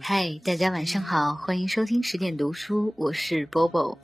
嗨，大家晚上好，欢迎收听十点读书，我是波波。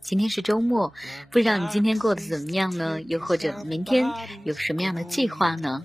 今天是周末，不知道你今天过得怎么样呢？又或者明天有什么样的计划呢？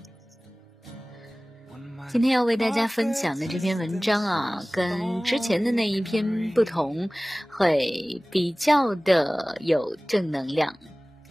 今天要为大家分享的这篇文章啊，跟之前的那一篇不同，会比较的有正能量，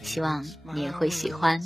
希望你也会喜欢。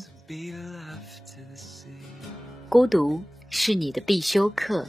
孤独是你的必修课，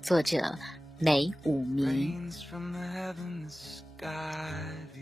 作者梅武明。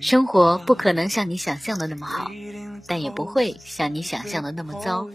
生活不可能像你想象的那么好，但也不会像你想象的那么糟。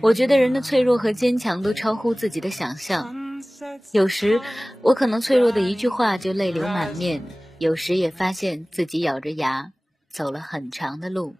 我觉得人的脆弱和坚强都超乎自己的想象。有时我可能脆弱的一句话就泪流满面，有时也发现自己咬着牙走了很长的路。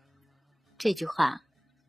这句话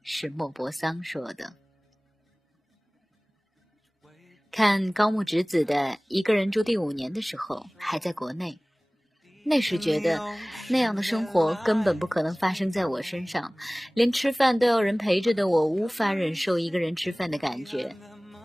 是莫泊桑说的。看高木直子的《一个人住第五年》的时候，还在国内。那时觉得那样的生活根本不可能发生在我身上，连吃饭都要人陪着的我，无法忍受一个人吃饭的感觉。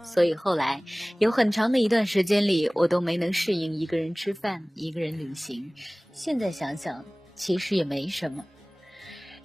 所以后来有很长的一段时间里，我都没能适应一个人吃饭、一个人旅行。现在想想，其实也没什么。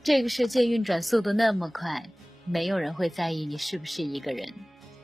这个世界运转速度那么快，没有人会在意你是不是一个人。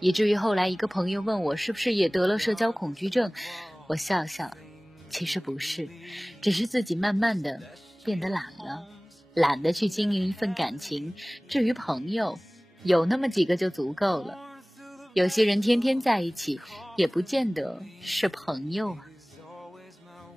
以至于后来一个朋友问我是不是也得了社交恐惧症，我笑笑，其实不是，只是自己慢慢的变得懒了，懒得去经营一份感情。至于朋友，有那么几个就足够了。有些人天天在一起，也不见得是朋友啊。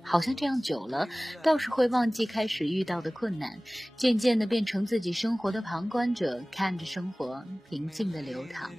好像这样久了，倒是会忘记开始遇到的困难，渐渐的变成自己生活的旁观者，看着生活平静的流淌。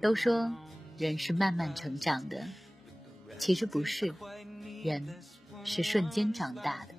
都说人是慢慢成长的，其实不是，人是瞬间长大的，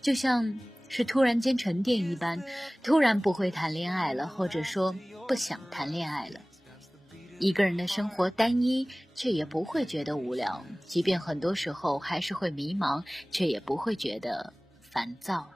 就像是突然间沉淀一般，突然不会谈恋爱了，或者说不想谈恋爱了。一个人的生活单一，却也不会觉得无聊；即便很多时候还是会迷茫，却也不会觉得烦躁。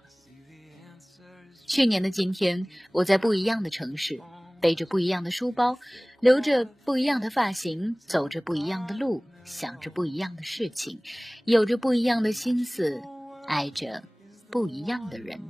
去年的今天，我在不一样的城市。背着不一样的书包，留着不一样的发型，走着不一样的路，想着不一样的事情，有着不一样的心思，爱着不一样的人。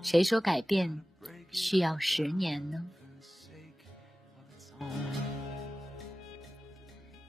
谁说改变需要十年呢？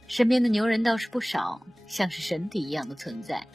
身边的牛人倒是不少，像是神邸一样的存在。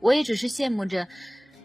我也只是羡慕着，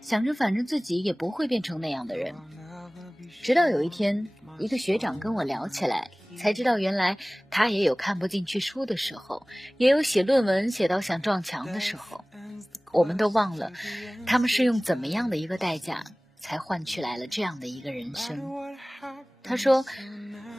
想着反正自己也不会变成那样的人。直到有一天，一个学长跟我聊起来，才知道原来他也有看不进去书的时候，也有写论文写到想撞墙的时候。我们都忘了，他们是用怎么样的一个代价，才换取来了这样的一个人生。他说：“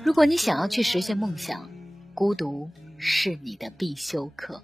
如果你想要去实现梦想，孤独是你的必修课。”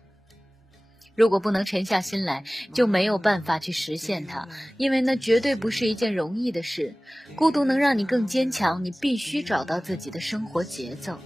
如果不能沉下心来，就没有办法去实现它，因为那绝对不是一件容易的事。孤独能让你更坚强，你必须找到自己的生活节奏。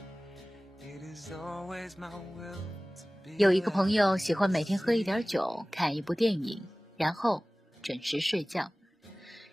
有一个朋友喜欢每天喝一点酒，看一部电影，然后准时睡觉。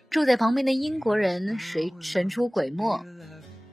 住在旁边的英国人谁神出鬼没，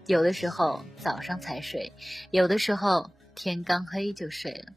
有的时候早上才睡，有的时候天刚黑就睡了。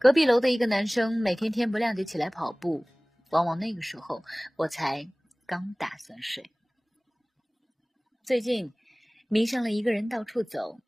隔壁楼的一个男生每天天不亮就起来跑步，往往那个时候我才刚打算睡。最近迷上了一个人到处走，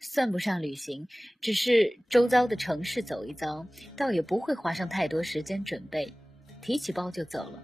算不上旅行，只是周遭的城市走一遭，倒也不会花上太多时间准备，提起包就走了。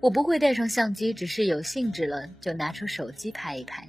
我不会带上相机，只是有兴致了就拿出手机拍一拍。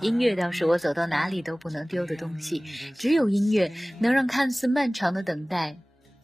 音乐倒是我走到哪里都不能丢的东西，只有音乐能让看似漫长的等待。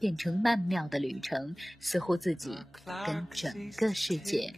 变成曼妙的旅程，似乎自己跟整个世界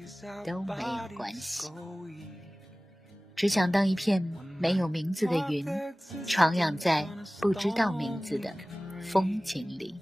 都没有关系。只想当一片没有名字的云，徜徉在不知道名字的风景里。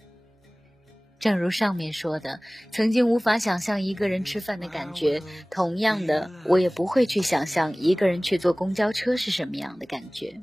正如上面说的，曾经无法想象一个人吃饭的感觉，同样的，我也不会去想象一个人去坐公交车是什么样的感觉。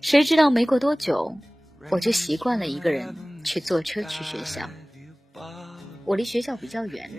谁知道没过多久，我就习惯了一个人。去坐车去学校，我离学校比较远，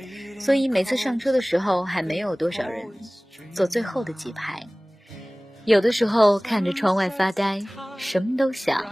所以每次上车的时候还没有多少人，坐最后的几排。有的时候看着窗外发呆，什么都想，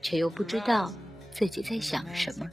却又不知道自己在想什么。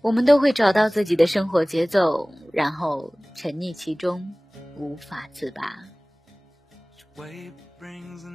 我们都会找到自己的生活节奏，然后沉溺其中，无法自拔。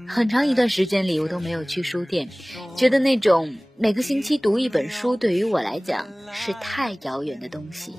很长一段时间里，我都没有去书店，觉得那种每个星期读一本书对于我来讲是太遥远的东西。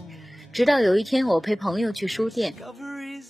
直到有一天，我陪朋友去书店，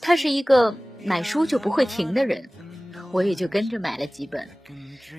他是一个买书就不会停的人，我也就跟着买了几本。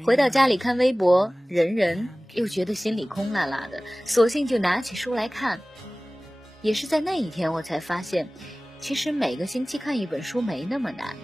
回到家里看微博，人人又觉得心里空落落的，索性就拿起书来看。也是在那一天，我才发现，其实每个星期看一本书没那么难。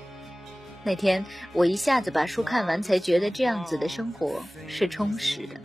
那天我一下子把书看完，才觉得这样子的生活是充实的。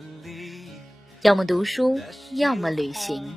要么读书，要么旅行，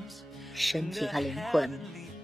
身体和灵魂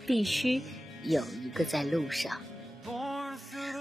必须有一个在路上。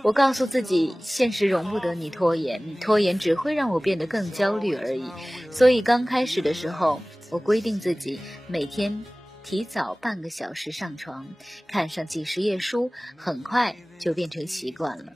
我告诉自己，现实容不得你拖延，拖延只会让我变得更焦虑而已。所以刚开始的时候，我规定自己每天提早半个小时上床，看上几十页书，很快就变成习惯了。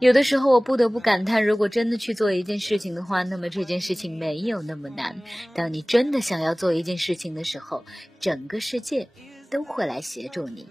有的时候，我不得不感叹，如果真的去做一件事情的话，那么这件事情没有那么难。当你真的想要做一件事情的时候，整个世界都会来协助你，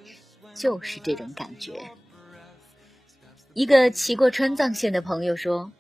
就是这种感觉。一个骑过川藏线的朋友说：“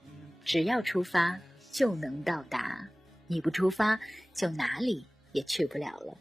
只要出发就能到达，你不出发就哪里也去不了了。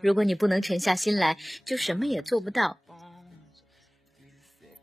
如果你不能沉下心来，就什么也做不到。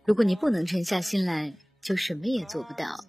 如果你不能沉下心来，就什么也做不到。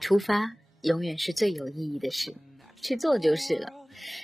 出发永远是最有意义的事，去做就是了。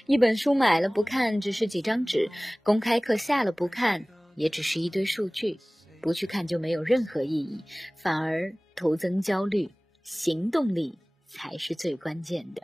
一本书买了不看，只是几张纸；公开课下了不看，也只是一堆数据。”不去看就没有任何意义，反而徒增焦虑。行动力才是最关键的。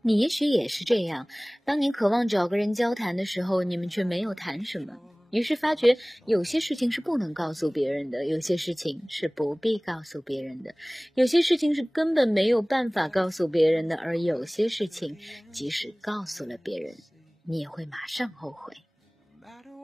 你也许也是这样，当你渴望找个人交谈的时候，你们却没有谈什么，于是发觉有些事情是不能告诉别人的，有些事情是不必告诉别人的，有些事情是根本没有办法告诉别人的，而有些事情即使告诉了别人，你也会马上后悔。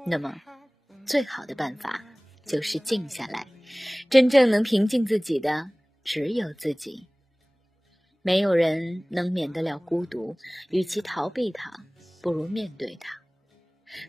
那么。最好的办法就是静下来，真正能平静自己的只有自己。没有人能免得了孤独，与其逃避它，不如面对它。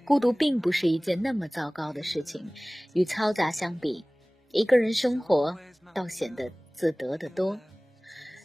孤独并不是一件那么糟糕的事情，与嘈杂相比，一个人生活倒显得自得的多，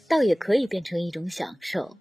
倒也可以变成一种享受，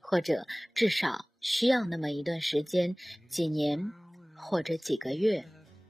或者至少需要那么一段时间，几年或者几个月。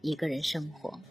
一个人生活，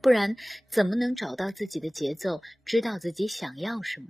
不然怎么能找到自己的节奏，知道自己想要什么？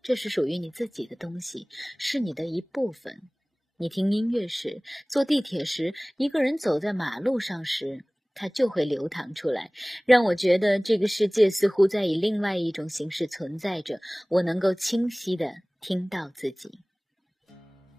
这是属于你自己的东西，是你的一部分。你听音乐时，坐地铁时，一个人走在马路上时，它就会流淌出来，让我觉得这个世界似乎在以另外一种形式存在着。我能够清晰的听到自己。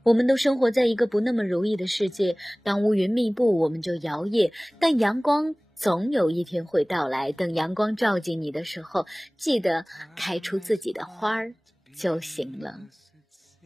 我们都生活在一个不那么如意的世界。当乌云密布，我们就摇曳；但阳光总有一天会到来。等阳光照进你的时候，记得开出自己的花儿就行了。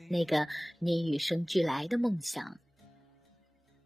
那个你与生俱来的梦想，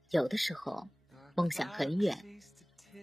有的时候梦想很远，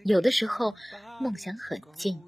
有的时候梦想很近，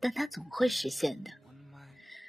但它总会实现的。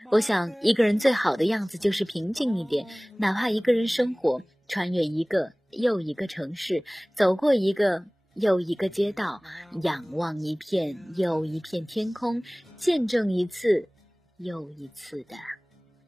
我想，一个人最好的样子就是平静一点，哪怕一个人生活，穿越一个又一个城市，走过一个又一个街道，仰望一片又一片天空，见证一次又一次的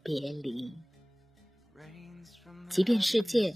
别离。即便世界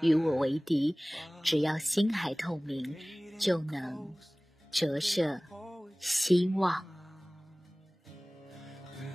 与我为敌，只要心还透明，就能折射希望。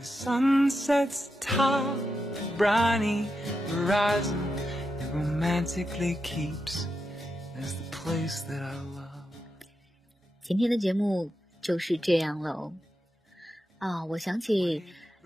sunsets top briny horizon it romantically keeps as the place that i love 今天的节目就是这样喽啊我想起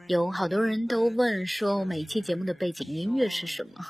有好多人都问说每一期节目的背景音乐是什么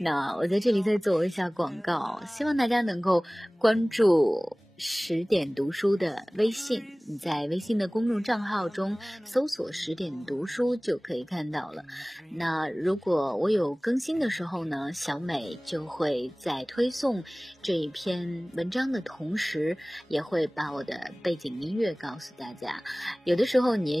那我在这里再做一下广告希望大家能够关注十点读书的微信，你在微信的公众账号中搜索“十点读书”就可以看到了。那如果我有更新的时候呢，小美就会在推送这一篇文章的同时，也会把我的背景音乐告诉大家。有的时候你也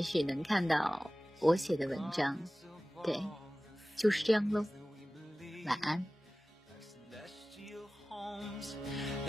许能看到我写的文章。对，就是这样喽。晚安。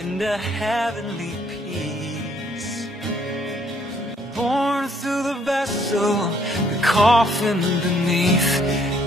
And a heavenly peace born through the vessel, the coffin beneath.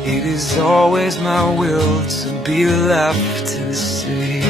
It is always my will to be left to the sea.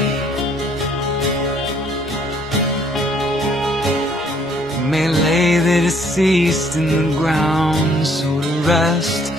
May lay the deceased in the ground so to rest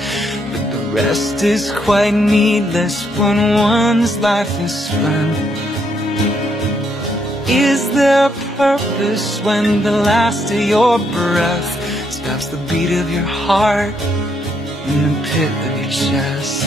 Rest is quite needless when one's life is spent. Is there purpose when the last of your breath stops the beat of your heart in the pit of your chest?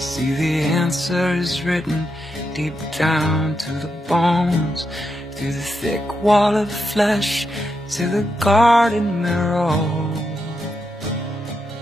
See, the answer is written deep down to the bones, through the thick wall of flesh to the garden mirror.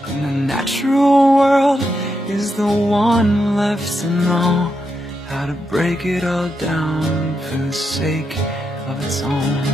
And the natural world is the one left to know how to break it all down for the sake of its own.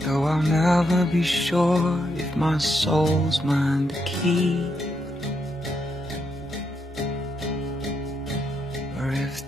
Though I'll never be sure if my soul's mine to keep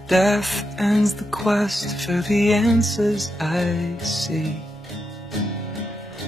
Death ends the quest for the answers I see.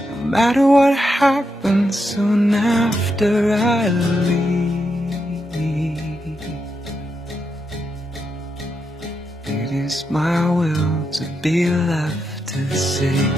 No matter what happens soon after I leave, it is my will to be left to see.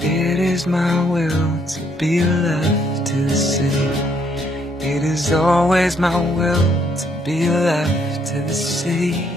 It is my will to be left to see. It is always my will to be left to the sea.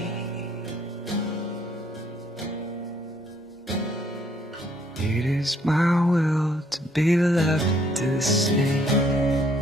It is my will to be left to the sea.